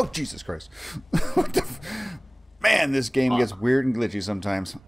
Oh, Jesus Christ. what the f- Man, this game gets uh. weird and glitchy sometimes.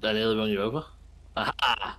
Did I nearly run you over? Aha!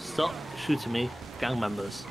Stop shooting me, gang members.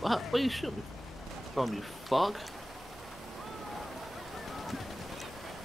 What? What are you shooting me from, you fuck?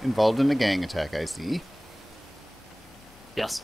Involved in a gang attack, I see. Yes.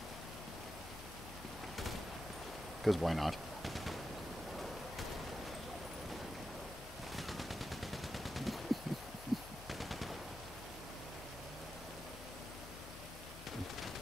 Because why not?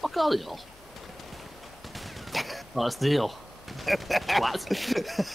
Fuck all y'all. That's Neil. What?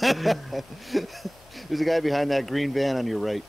There's a guy behind that green van on your right.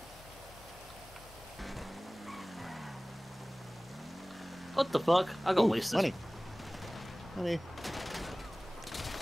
What the fuck? I got Ooh, wasted. Money. Money.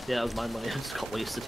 Yeah, it was my money. I just got wasted.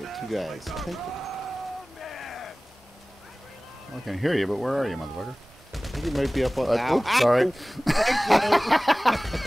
Got two guys. I can hear you, but where are you, motherfucker? I think he might be up on. Uh, oops, sorry.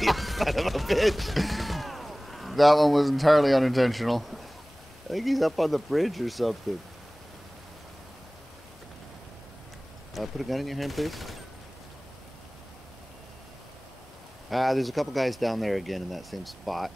you son of a bitch. That one was entirely unintentional. I think he's up on the bridge or something. Uh, put a gun in your hand, please. Ah, there's a couple guys down there again in that same spot.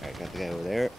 Alright, got the guy over there.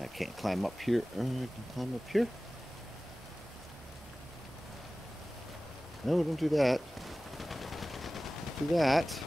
I can't climb up here. Uh, I can climb up here. No, don't do that. Don't do that.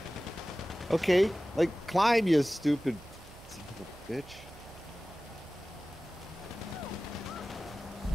Okay, like climb, you stupid son of a bitch.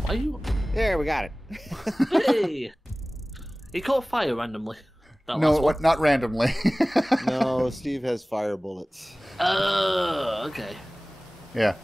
Why you? There, we got it. Hey! he caught fire randomly. That no, what, not randomly. no, Steve has fire bullets. one. Oh, okay. yeah.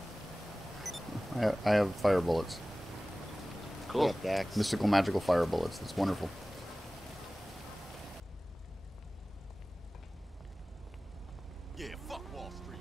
I have, I have fire bullets. Cool. Mystical, magical fire bullets. That's wonderful. Yeah, fuck Wall Street.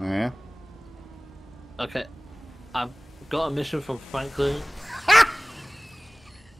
Yeah? Okay. I've got a mission from Franklin.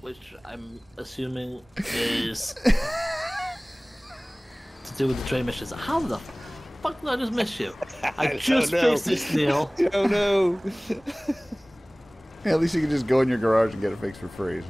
which I'm assuming is to do with the train missions. How the fuck did I just miss you? I don't just know. faced this, Neil. Oh no! Yeah, at least you can just go in your garage and get it fixed for free. so.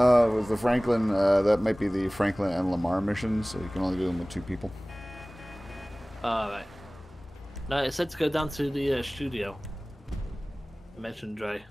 Uh, was the Franklin, uh, that might be the Franklin and Lamar missions, so you can only do them with two people. Alright. No, it said to go down to the uh, studio. I mentioned Dre,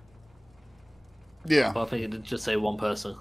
Yeah. but I think it did just say one person.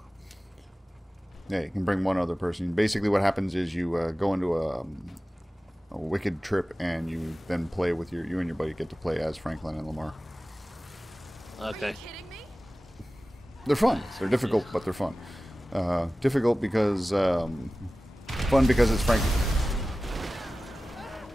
Yeah, you can bring one other person. Basically, what happens is you uh, go into a, um, a wicked trip, and you then play with your you and your buddy get to play as Franklin and Lamar. Okay. They're fun. They're difficult, but they're fun. Uh, difficult because um, fun because it's Franklin,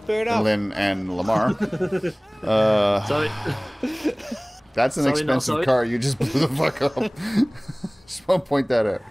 Fair enough. Lynn, and Lamar. uh, Sorry. that's an Sorry, expensive sorry. car. You just blew the fuck up. just want to point that out.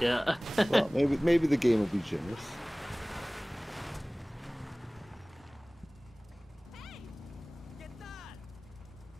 yeah. well, maybe maybe the game will be generous.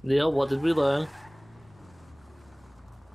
Neil, what did we learn?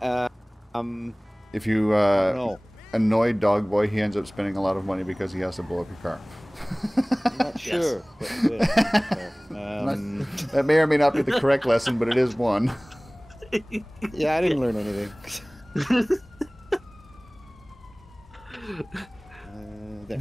Uh, um, If you uh, no, annoy Dog Boy, he ends up spending a lot of money because he has to blow up your car. I'm not Yes. sure. But, yeah. um, That may or may not be the correct lesson, but it is one. yeah, I didn't learn anything. uh, there.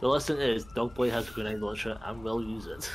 The lesson is Dogboy has a grenade launcher and will use it.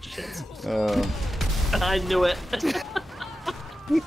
Shit. Uh, I knew it.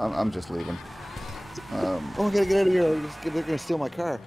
I'm, I'm just leaving. Um, Oh, I gotta get out of here. They're gonna steal my car.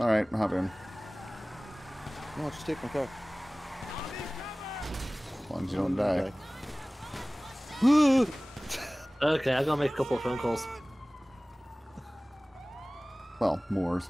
all right, hop in. No, just take my car. As long as you don't die. Okay, I gotta make a couple of phone calls. Well, Moors.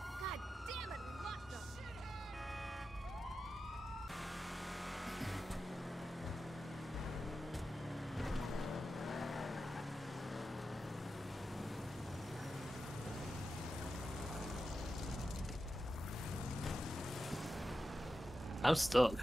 I'm stuck.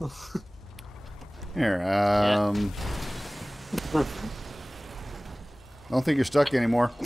Here, um... I don't think you're stuck anymore.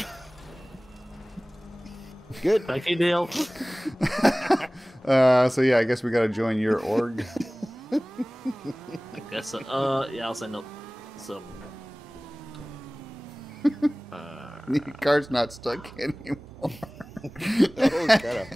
Good. Thank you, Neil. Uh, so yeah, I guess we gotta join your org. I guess so. Uh, yeah, I'll sign up. So, Your car's not stuck anymore. Oh, kind of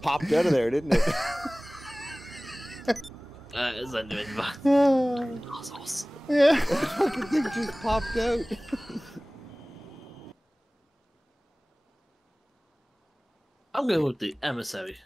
popped out of there, didn't it? Uh, is that doing that? Uh, Assholes. yeah. Fucking thing just popped out. I'm going with the emissary.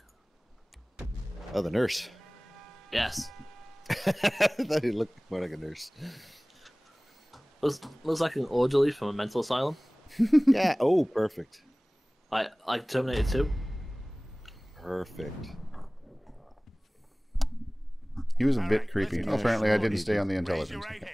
Oh, the nurse. Yes. I thought he looked more like a nurse. Looks, looks like an orderly from a mental asylum. Yeah. Oh, perfect. Like, like Terminator 2. Perfect. He was a All bit right, creepy. listen to oh, Apparently. I didn't stay on the intelligence. right.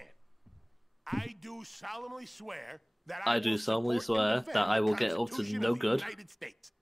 I do solemnly swear that I I, do will solemnly swear that I will get up to no good.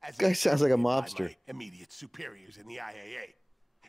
This Guy sounds like a mobster. Immediate superiors in the IAA.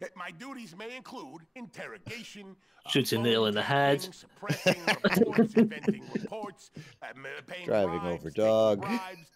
Uh, My duties may include interrogation, uh, Shooting Neil in the head. reports, reports, um, uh, paying Driving bribes, over dog. bribes,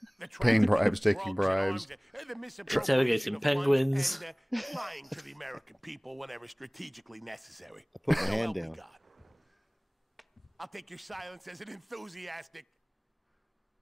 Paying bribes, taking bribes. arms, uh, the misappropriation Interrogating penguins. and, uh, lying to the American people whenever strategically necessary. I put my hand down. God. I'll take your silence as an enthusiastic.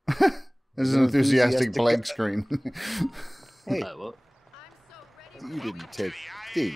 This is an enthusiastic Enthusiastic blank screen. Hey, Uh, what? I'm so ready. you didn't take Steve.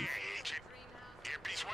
Earpiece?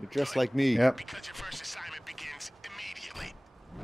You're dressed like me. yep. Because your first assignment begins immediately.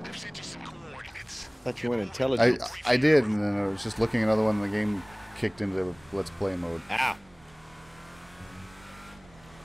I've sent you some coordinates. Thought you went I, intelligence. I did, and then I was just looking at another one, and the game kicked into Let's Play mode. Ow.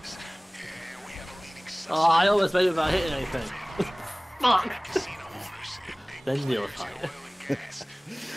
Yeah, we have a leading Oh, I almost made it without hitting anything. Fuck! casino owners in Then Neil fight. oil and gas.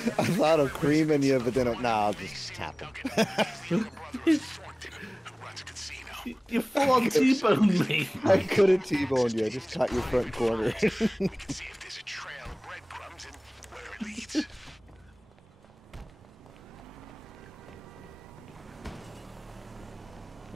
I thought of creaming you, but then, nah, I'll just tap him. He's the younger brother of Thornton, who runs a casino. You full on T-boned me. I could have T-boned you. I just caught your front corner. See if there's a trail of breadcrumbs and where it leads.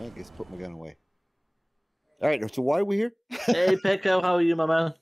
I guess put my gun away. All right, so why are we here? hey, Pecco, how are you, my man?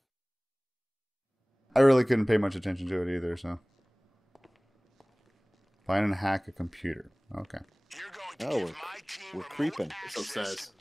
I really couldn't pay much attention to it either, so. Find and hack a computer. Okay. You're going to Oh, we're- we're creeping. It's access upstairs.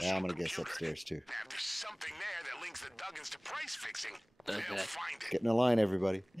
Yeah, I'm gonna guess upstairs too. Now, if there's something there that links the Duggans to price fixing, Okay. they'll find it. Get in a line, everybody.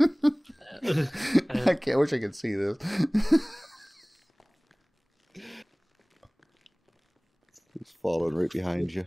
I can't. I wish I could see this. He's following right behind you?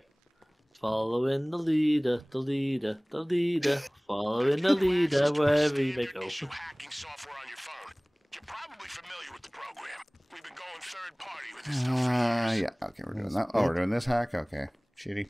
Following the leader, the leader, the leader. Following the leader wherever you may go. issue hacking software on your phone. You're probably familiar with the program. We've been going third party with this stuff for Uh, years. yeah. Okay, we're doing that. Oh, we're doing this hack. Okay. Shitty.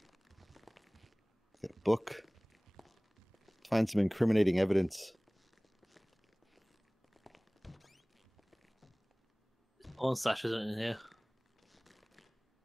Get a book. Find some incriminating evidence. One sash isn't in here.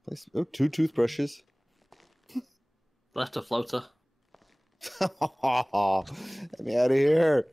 Place- Oh, two toothbrushes. Left a floater. Let me out of here.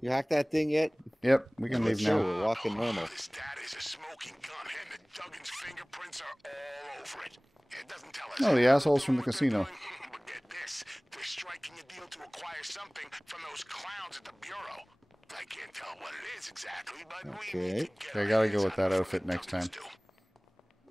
You hacked that thing yet? Yep. We can leave now. We're walking normal. This data is a smoking gun, and the Duggan's fingerprints are all over it. It doesn't tell us. Oh, the assholes from the casino. they're mm, But get this, they're striking a deal to acquire something from those clowns at the bureau. I can't tell what it is exactly, but we Okay. need to get Okay, I gotta go with that outfit next time. Duggans.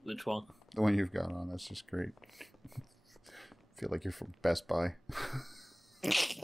Which one? The one you've got on. That's just great. feel like you're from Best Buy.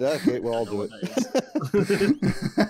Okay, well, I'll do it.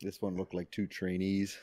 This one looked like two trainees.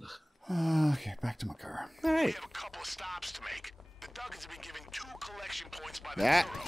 okay, back to my car. All We have a couple of stops to make. The Duggans have been given two collection points by the That- bureau.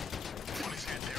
One is at their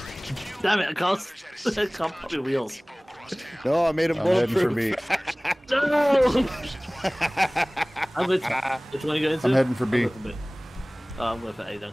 HQ. Damn it, I and can't- the other's at a I can't pop your wheels. depot across town. No, I made him I'm heading for bulletproof. B. No! This is why I'm with. Which one are you going to? I'm heading for B. going for I'm going for A then.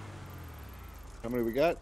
How many we got?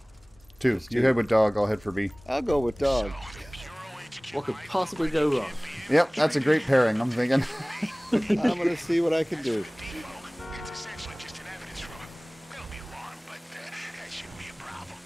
Two. You head with dog. I'll head for B. I'll go with dog. What could possibly go wrong? Yep, that's a great pairing. I'm thinking. I'm gonna see what I can do. It's essentially just an evidence room. They'll be alarmed, but uh, that shouldn't be a problem.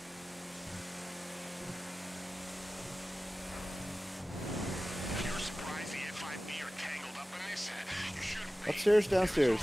If you're surprised the FIB are tangled up in this, uh, you shouldn't be. Upstairs, downstairs.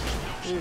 Ooh,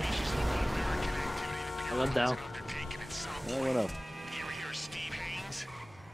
I went down. Undertaken at some I went up. Here, here, Steve Haynes.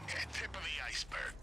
At tip of the iceberg.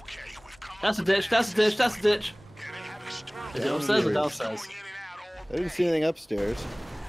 Okay, we've come That's a ditch. That's a ditch. That's a ditch. Yeah, they have a storm Is it upstairs or downstairs? going in and out all I didn't see anything upstairs,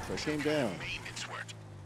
so I came down.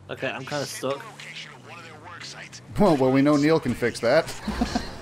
Okay, I'm kind of stuck. Location of one of their work sites. well, well, we know Neil can fix that.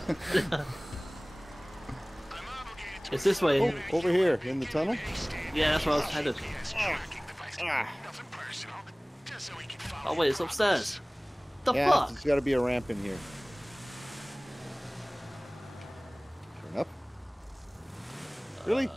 I'm obligated to It's this way. Oh, over here in the tunnel. Yeah, that's where I was headed. this tracking device. Nothing personal. Just so we can follow. Oh wait, it's upstairs. The Yeah, fuck? there's got to be a ramp in here. Turn up. Really?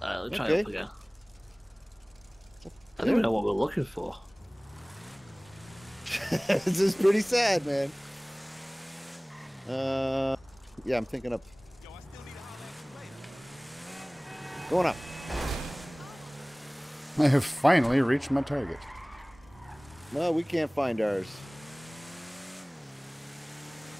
Uh, Alright, let's try Okay. it up again. I don't even know what we're looking for. this is pretty sad, man. Uh, yeah, I'm thinking up. Going up. I have finally reached my target. No, we can't find ours.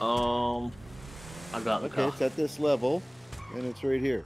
Um, I got the Okay, car. it's at this level, and it's right here.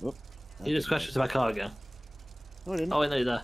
Whoop. You just crashed into my car again. No, I didn't. Oh wait, no, you're there.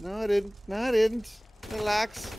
No, I didn't. No, I didn't. Relax.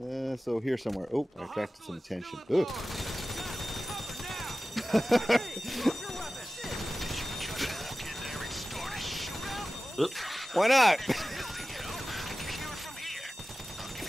Uh, so here somewhere. Oh, I attracted some attention. Ooh. Why not?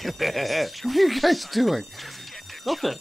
What are you guys doing? Nothing.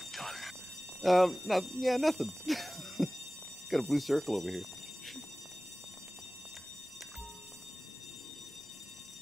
um, no, yeah, nothing. Got a blue circle over here.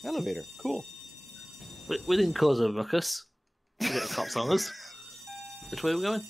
Elevator. Cool. We, we didn't cause a ruckus. We get the cops on us. Which way are we going?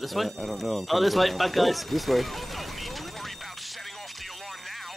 This way? Uh, I don't know. I'm Oh, this way, around. bad guys. Oh, this way. Don't need to worry about setting off the alarm now.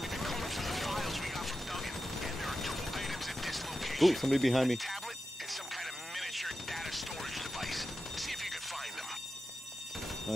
We've been combing through the files we got from Duggan, and there are two items at this location. Ooh, somebody behind me. tablet and some kind of miniature data storage device. See if you can find them.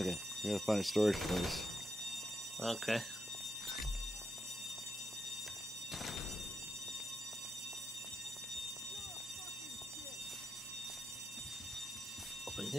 Okay, we gotta find a storage device. Okay.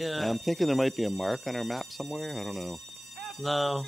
In. I'm thinking there might be a mark on our map somewhere. I don't know. no.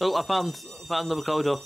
Oh, I found found another corridor.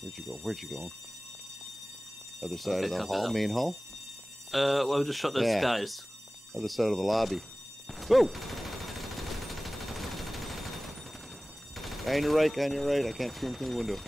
Where'd you go? Where'd you go? Other side of the hall, main hall. Uh, well, we just shot those Yeah. guys. Other side of the lobby. Whoa! Guy on your right, guy on your right. I can't see him through the window.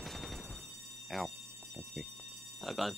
Ow. That's. I got him.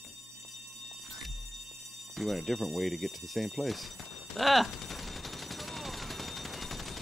You went a different way to get to the same place. Ah!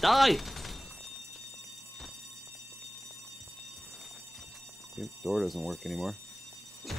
Die! Okay, door doesn't work anymore. Did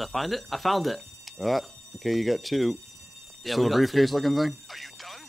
I find it? I found it. Ah, okay, you got two. Yeah, Still we a got briefcase looking thing? Are you done?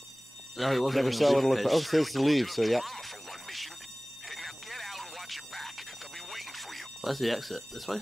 No, it wasn't. Never in saw what it looked like. Oh, it says to leave, so yeah. Drama for one mission. Hey, now get out and watch your back. They'll be waiting for you. Where's the exit? This way?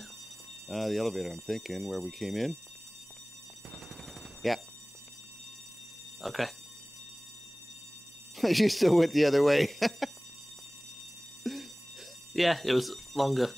Uh, the elevator, I'm thinking, where we came in. Yeah. Okay. you still went the other way. Yeah, it was longer.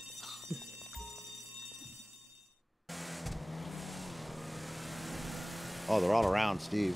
oh, they're all around, Steve.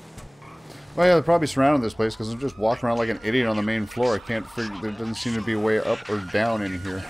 Well, yeah, they're probably surrounding this place because I'm just walking around like an idiot on the main floor. I can't figure. There doesn't seem to be a way up or down in here.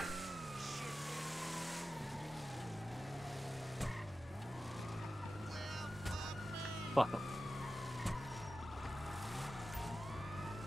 Fuck up.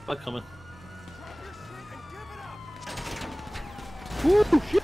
Am I coming? Woo, shit.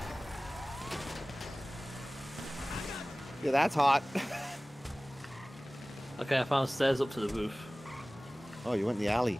Yeah, that's hot. Okay, I found stairs up to the roof. oh, you went in the alley.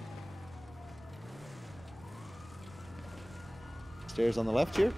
Stairs on the left here.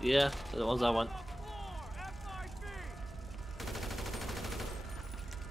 Yeah, the ones I want.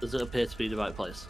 Does it appear to be the right place?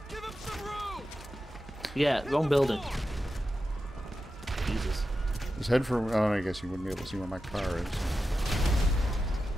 Yeah, wrong building. Jesus. Just head for. Oh, I guess you wouldn't be able to see where my car is.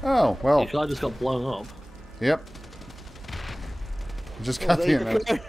Oh well. Your car just got blown up. Yep. Just Oh, got there the you announcement.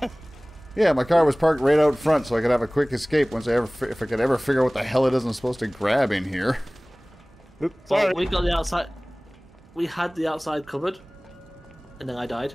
go. Yeah, my car was parked right out front, so I could have a quick escape once I ever, if I could ever figure out what the hell it is I'm supposed to grab in here. Oops, Well, sorry. we got the outside. We had the outside covered, and then I died.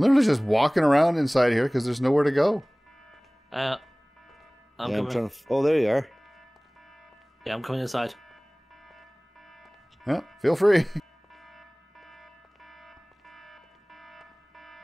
I'm literally just walking around inside here because there's nowhere to go. Uh, I'm yeah, I'm coming. trying to. Oh, there you are. Yeah, I'm coming inside. Yeah, feel free.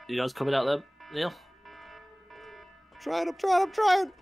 You guys coming out there, Neil? trying. I'm trying. I'm trying.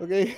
Okay.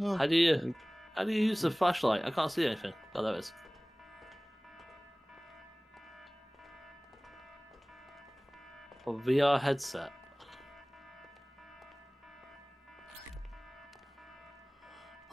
Oh, How do you how do you use the flashlight? I can't see anything. Oh, there it is. A VR headset.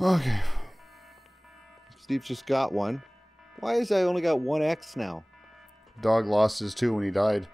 Okay. Steve just got one. Why is I only got one X now? Dog lost his two when he died.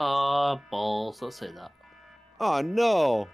Ah, balls. Let's say that. Oh no!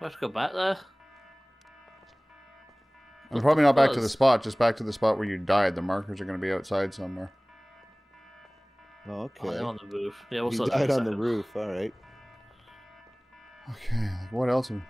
We have to go back there. I'm probably not back to the spot, just back to the spot where you died. The markers are going to be outside somewhere. Oh, Oh, okay. on the roof. Yeah, we'll he sort died on the roof. All right. Okay, like what else? am-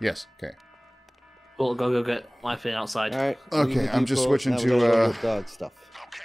Yes, okay. We'll go go get my thing outside. All right. Okay, I'm just switching Now to, uh, get dog stuff. Okay.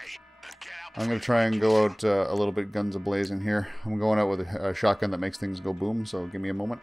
I'm going to try and go out uh, a little bit guns ablazing here. I'm going out with a, a shotgun that makes things go boom, so give me a moment.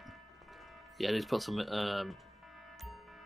Yeah, just put some um,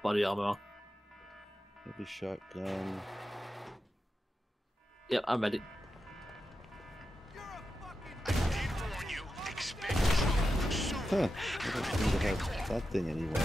body armor on. Heavy shotgun. Yep, I'm ready. I did warn you. Expect trouble soon. Huh. I don't seem to have that thing anywhere.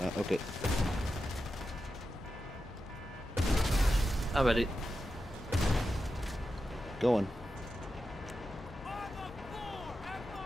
Uh, okay. I'm ready. Going.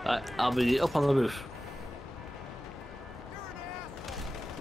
Right, I'll be up on the roof.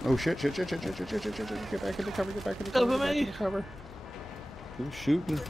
Oh shit, shit, shit, shit, shit, shit, shit, shit, shit, shit. Get back into cover, get back into Cover cover, get back me. into cover. Who's shooting?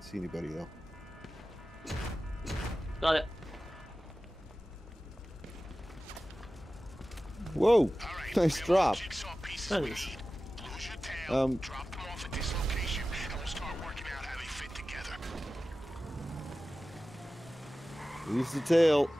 see anybody though. Got it. Whoa! All right, Nice we have all drop. the Jigsaw pieces Thanks. we need. Lose Um, drop them off at this location, and we'll start working out how they fit together. Use the tail.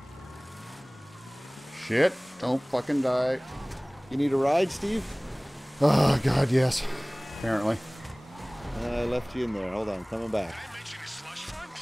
Shit, don't fucking die. You need a ride, Steve? Oh god, yes. Apparently. I left you in there. Hold on, coming back. Did I mention the slush fund?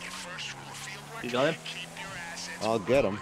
Your first rule of field work You got him? keep your assets I'll get him.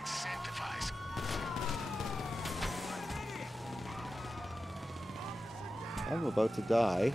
I'm about to die.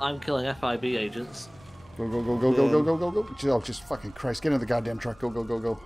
I'm killing FIB agents. Go, go, go, go, go, go, go, go, go. Oh, just fucking Christ. Get in the goddamn truck. Go, go, go, go.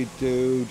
Really, dude?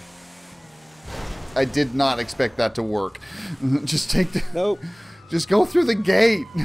I did not expect that to work. just take the. Nope. Just go through the gate.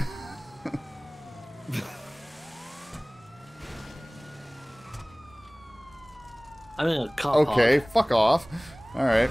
I'm in a car park. Okay, fuck off. Alright.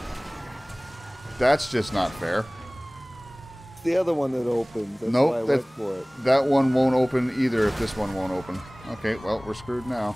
That's just not fair. It's the other one that opens. That's Nope, why I that- went for it. That one won't open either if this one won't open. Okay, well, we're screwed now.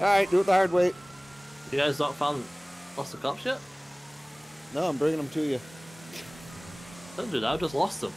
Alright, do it the hard way. You guys not found lost the cops yet? No, I'm bringing them to you. Don't do that. I just lost them.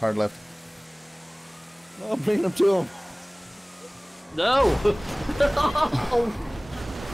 Hard left. No, I'm bringing them to him. No. oh.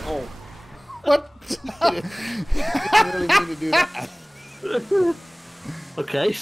oh. What? I didn't really mean to do that. Okay.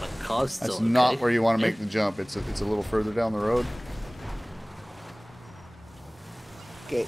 My car's still That's okay. not where you want to make the jump. It's a, it's a little further down the road. Okay.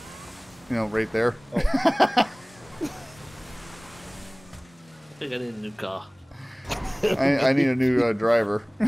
you know, right there. I think I need a new car. I, I need a new uh, driver.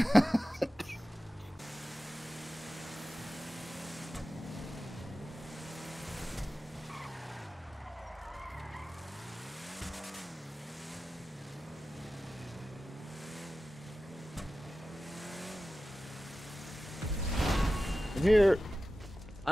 I'm here.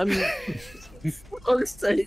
I'm.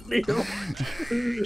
Neil.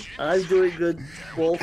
I'm doing good, Wolf.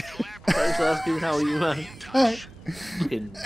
Thanks for asking how you, man. Fucking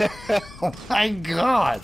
oh my god!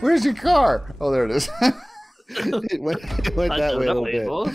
Where's your car? Oh, there it is. It went, it went that way a little bit.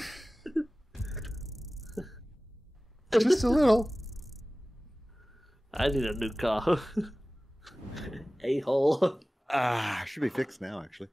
Just a little. I need a new car. A hole. Ah, should be fixed now, actually.